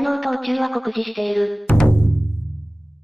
大脳と宇宙は酷似している。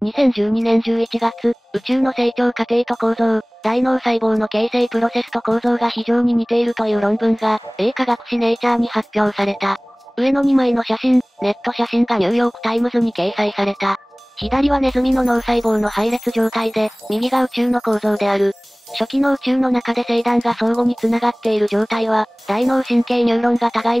2012年11月、宇宙の成長過程と構造、大脳細胞の形成プロセスと構造が非常に似ているという論文が、A 科学誌ネイチャーに発表された。上の2枚の写真、ネット写真がニューヨークタイムズに掲載された。左はネズミの脳細胞の配列状態で、右が宇宙の構造である。初期の宇宙の中で星団が相互に繋がっている状態は、大脳神経ニューロンが互い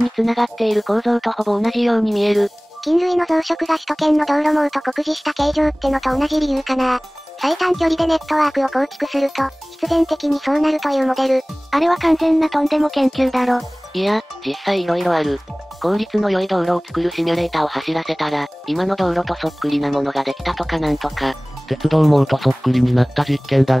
に繋がっている構造とほぼ同じように見える。菌類の増殖が首都圏の道路網と酷似した形状ってのと同じ理由かな。最短距離でネットワークを構築すると、必然的にそうなるというモデル。あれは完全なとんでも研究だろ。いや、実際色々ある。効率の良い道路を作るシミュレーターを走らせたら、今の道路とそっくりなものができたとかなんとか。鉄道網とそっくりになった実験だ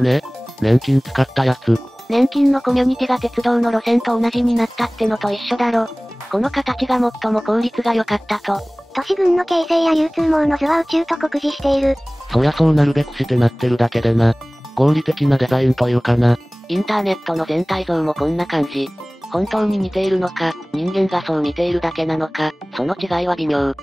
ね。年金使ったやつ。年金のコミュニティが鉄道の路線と同じになったってのと一緒だろ。この形が最も効率が良かったと。都市群の形成や流通網の図は宇宙と酷似している。そりゃそうなるべくしてなってるだけでな。合理的なデザインというかな。インターネットの全体像もこんな感じ。本当に似ているのか、人間がそう見ているだけなのか、その違いは微妙。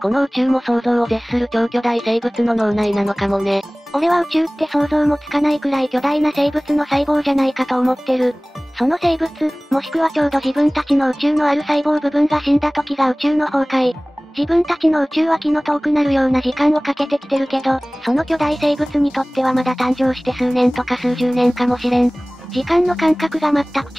この宇宙も想像を絶する超巨大生物の脳内なのかもね。俺は宇宙って想像もつかないくらい巨大な生物の細胞じゃないかと思ってる。その生物、もしくはちょうど自分たちの宇宙のある細胞部分が死んだ時が宇宙の崩壊。自分たちの宇宙は気の遠くなるような時間をかけてきてるけど、その巨大生物にとってはまだ誕生して数年とか数十年かもしれん。時間の感覚が全く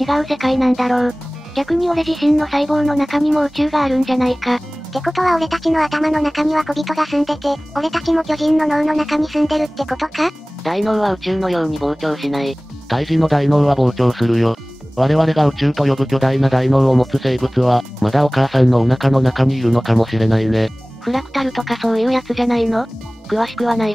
違う世界なんだろう。逆に俺自身の細胞の中にも宇宙があるんじゃないか。ってことは俺たちの頭の中には小人が住んでて、俺たちも巨人の脳の中に住んでるってことか？大脳は宇宙のように膨張しない。大事の大脳は膨張するよ。我々が宇宙と呼ぶ巨大な大脳を持つ生物は、まだお母さんのお腹の中にいるのかもしれないね。フラクタルとかそういうやつじゃないの？詳しくはない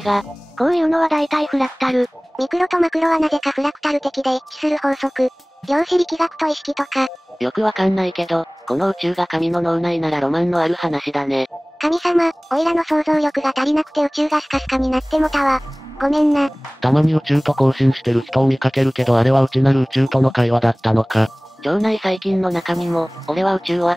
が、こういうのは大体フラクタル。ミクロとマクロはなぜかフラクタル的で一致する法則。量子力学と意識とか。よくわかんないけど、この宇宙が神の脳内ならロマンのある話だね。神様、おいらの想像力が足りなくて宇宙がスカスカになってもたわ。ごめんな。たまに宇宙と交信してる人を見かけるけどあれは内なる宇宙との会話だったのか。腸内細菌の中にも、俺は宇宙オア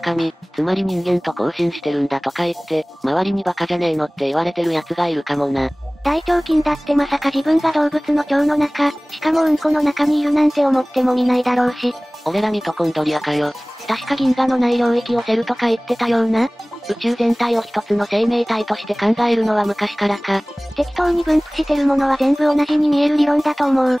カミ、つまり人間と交信してるんだとか言って、周りにバカじゃねえのって言われてる奴がいるかもな。大腸菌だってまさか自分が動物の腸の中、しかもうんこの中にいるなんて思ってもみないだろうし。俺らミトコンドリアかよ。確か銀河のない領域をセルとか言ってたような？宇宙全体を一つの生命体として考えるのは昔からか。適当に分布してるものは全部同じに見える理論だと思う。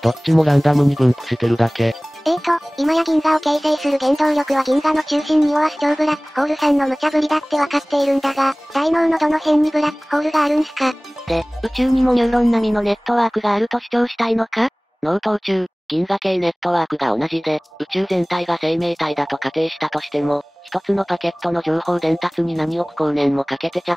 どっちもランダムに分布してるだけ。えーと、今や銀河を形成する原動力は銀河の中心に座す超ブラックホールさんの無茶ぶりだってわかっているんだが、大脳のどの辺にブラックホールがあるんすか？で、宇宙にもニューロン並みのネットワークがあると主張したいのか？脳と宇宙、銀河系ネットワークが同じで、宇宙全体が生命体だと仮定したとしても、一つのパケットの情報伝達に何億光年もかけてちゃ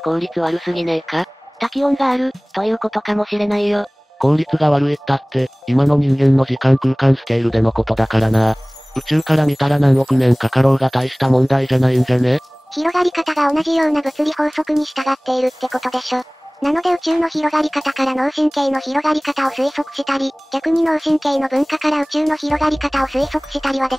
効率悪すぎねえか？多気温がある、ということかもしれないよ。効率が悪いったって、今の人間の時間空間スケールでのことだからな。宇宙から見たら何億年かかろうが大した問題じゃないんじゃね？広がり方が同じような物理法則に従っているってことでしょ。なので宇宙の広がり方から脳神経の広がり方を推測したり、逆に脳神経の文化から宇宙の広がり方を推測したりはで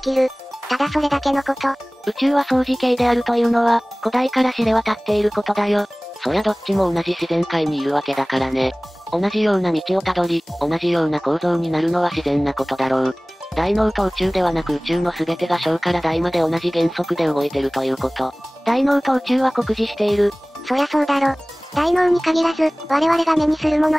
きる。ただそれだけのこと。宇宙は相似形であるというのは、古代から知れ渡っていることだよ。そりゃどっちも同じ自然界にいるわけだからね。同じような道をたどり、同じような構造になるのは自然なことだろう。大脳と宇宙ではなく宇宙の全てが小から大まで同じ原則で動いてるということ。大脳と宇宙は酷似している。そりゃそうだろ。大脳に限らず、我々が目にするもの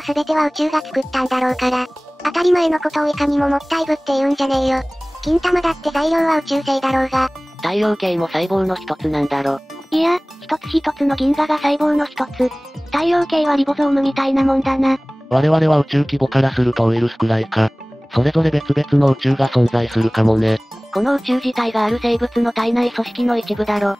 全ては宇宙が作ったんだろうから。当たり前のことをいかにももったいぶって言うんじゃねえよ。金玉だって材料は宇宙製だろうが。太陽系も細胞の一つなんだろ。いや、一つ一つの銀河が細胞の一つ。太陽系はリボゾームみたいなもんだな。我々は宇宙規模からするとウイルスくらいか。それぞれ別々の宇宙が存在するかもね。この宇宙自体がある生物の体内組織の一部だろ。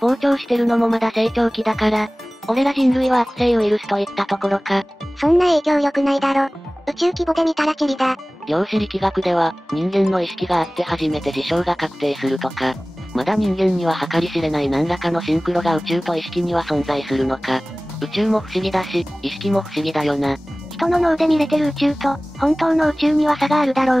膨張してるのもまだ成長期だから、俺ら人類は悪性ウイルスといったところか。そんな影響力ないだろ。宇宙規模で見たらチリだ。量子力学では、人間の意識があって初めて事象が確定するとか、まだ人間には計り知れない何らかのシンクロが宇宙と意識には存在するのか。宇宙も不思議だし、意識も不思議だよな。人の脳で見れてる宇宙と、本当の宇宙には差があるだろ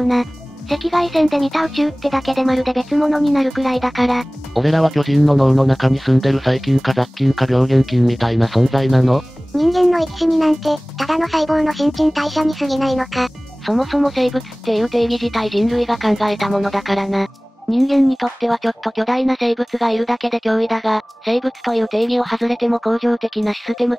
うな。赤外線で見た宇宙ってだけでまるで別物になるくらいだから。俺らは巨人の脳の中に住んでる細菌か雑菌か病原菌みたいな存在なの？人間の生き死になんて、ただの細胞の新陳代謝に過ぎないのか。そもそも生物っていう定義自体人類が考えたものだからな。人間にとってはちょっと巨大な生物がいるだけで脅威だが、生物という定義を外れても恒常的なシステム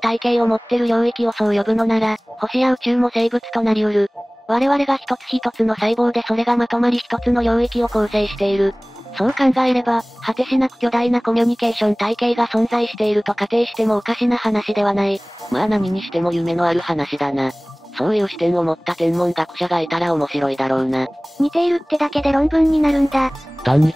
体系を持ってる領域をそう呼ぶのなら、星や宇宙も生物となり得る。我々が一つ一つの細胞でそれがまとまり一つの領域を構成している。そう考えれば、果てしなく巨大なコミュニケーション体系が存在していると仮定してもおかしな話ではない。まあ何にしても夢のある話だな。そういう視点を持った天文学者がいたら面白いだろうな。似ているってだけで論文になるんだ。単に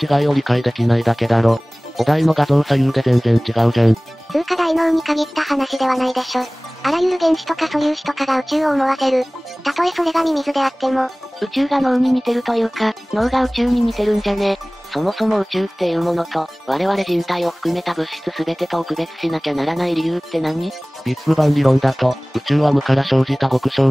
違いを理解できないだけだろ。お題の画像左右で全然違うじゃん。通貨大脳に限った話ではないでしょ。あらゆる原子とか素粒子とかが宇宙を思わせる。たとえそれがミミズであっても。宇宙が脳に似てるというか、脳が宇宙に似てるんじゃね。そもそも宇宙っていうものと、我々人体を含めた物質すべてとを区別しなきゃならない理由って何？ビッグバン理論だと、宇宙は無から生じた極小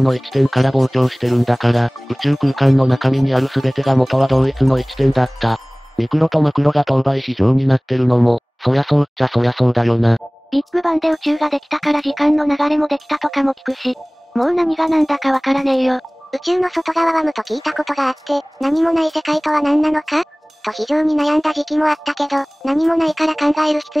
の1点から膨張してるんだから、宇宙空間の中身にあるすべてが元は同一の1点だった。ミクロとマクロが等倍非常になってるのも、そりゃそうっちゃそりゃそうだよな。ビッグバンで宇宙ができたから時間の流れもできたとかも聞くし、もう何が何だかわからねえよ。宇宙の外側は無と聞いたことがあって、何もない世界とは何なのか？と非常に悩んだ時期もあったけど、何もないから考える必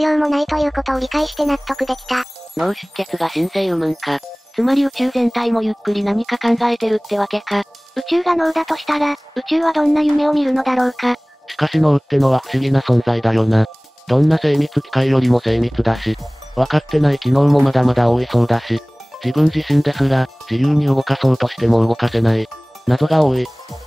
要もないということを理解して納得できた。脳出血が新生生むんか。つまり宇宙全体もゆっくり何か考えてるってわけか。宇宙が脳だとしたら、宇宙はどんな夢を見るのだろうか。しかし脳ってのは不思議な存在だよな。どんな精密機械よりも精密だし、分かってない機能もまだまだ多いそうだし、自分自身ですら、自由に動かそうとしても動かせない。謎が多い。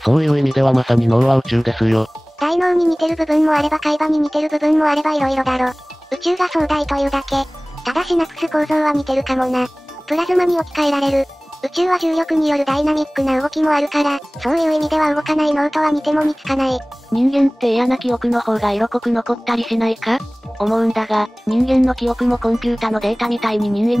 そういう意味ではまさに脳は宇宙ですよ。大脳に似てる部分もあれば海馬に似てる部分もあれば色々だろ。宇宙が壮大というだけ。ただしなくす構造は似てるかもな。プラズマに置き換えられる。宇宙は重力によるダイナミックな動きもあるから、そういう意味では動かない脳とは似ても似つかない。人間って嫌な記憶の方が色濃く残ったりしないか思うんだが、人間の記憶もコンピュータのデータみたいに人間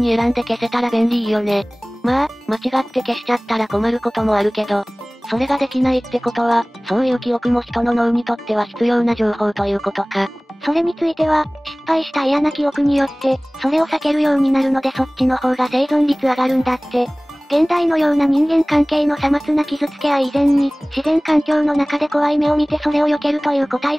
に選んで消せたら便利いいよね。まあ、間違って消しちゃったら困ることもあるけど、それができないってことは、そういう記憶も人の脳にとっては必要な情報ということか。それについては、敗した嫌な記憶によって、それを避けるようになるのでそっちの方が生存率上がるんだって。現代のような人間関係のさまつな傷つけは以前に、自然環境の中で怖い目を見てそれを避けるという個体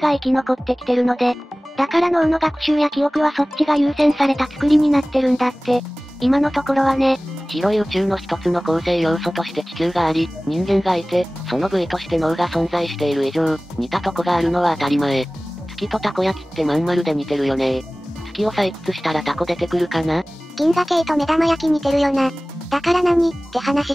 が生き残ってきてるので、だから脳の学習や記憶はそっちが優先された作りになってるんだって。今のところはね。広い宇宙の一つの構成要素として地球があり、人間がいて、その部位として脳が存在している以上、似たとこがあるのは当たり前。月とたこ焼きってまん丸で似てるよね月を採掘したらタコ出てくるかな？銀河系と目玉焼き似てるよな。だから何？って話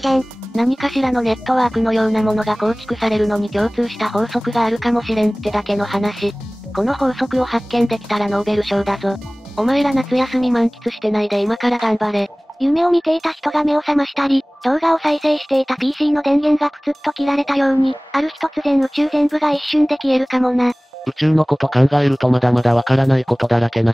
じゃん。何かしらのネットワークのようなものが構築されるのに共通した法則があるかもしれんってだけの話。この法則を発見できたらノーベル賞だぞ。お前ら夏休み満喫してないで今から頑張れ。夢を見ていた人が目を覚ましたり、動画を再生していた PC の電源がプツッと切られたように、ある日突然宇宙全部が一瞬で消えるかもな。宇宙のこと考えるとまだまだわからないことだらけな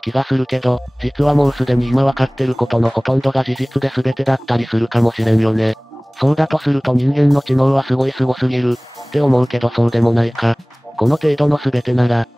気がするけど、実はもうすでに今わかってることのほとんどが事実で全てだったりするかもしれんよね。そうだとすると人間の知能はすごいすごすぎる、って思うけどそうでもないか。この程度の全てなら、